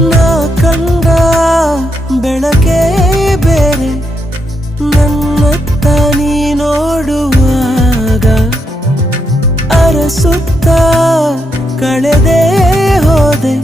ನಾ ಕಂಡ ಬೆಳಕೇ ಬೇರೆ, ನನ್ನತ್ತ ನೀ ನೋಡುವಾಗ ಅರಸುತ್ತ ಕಳೆದೆ ಹೋದೆ,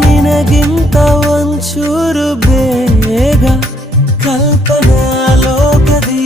ನಿನಗಿಂತ ಒಂಚೂರು ಬೇಗ. ಕಲ್ಪನಾ ಲೋಕದಿ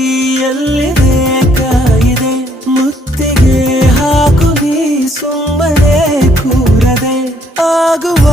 ಎಲ್ಲಿದೆ ಮುತ್ತಿಗೆ ಹಾಕು ನೀ ಸುಮ್ಮನೆ ಕೂರದೆ. ಆಗುವ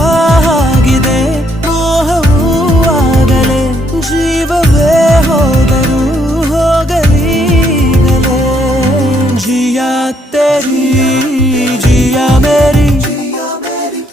Diameri Diameri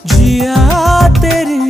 Diameri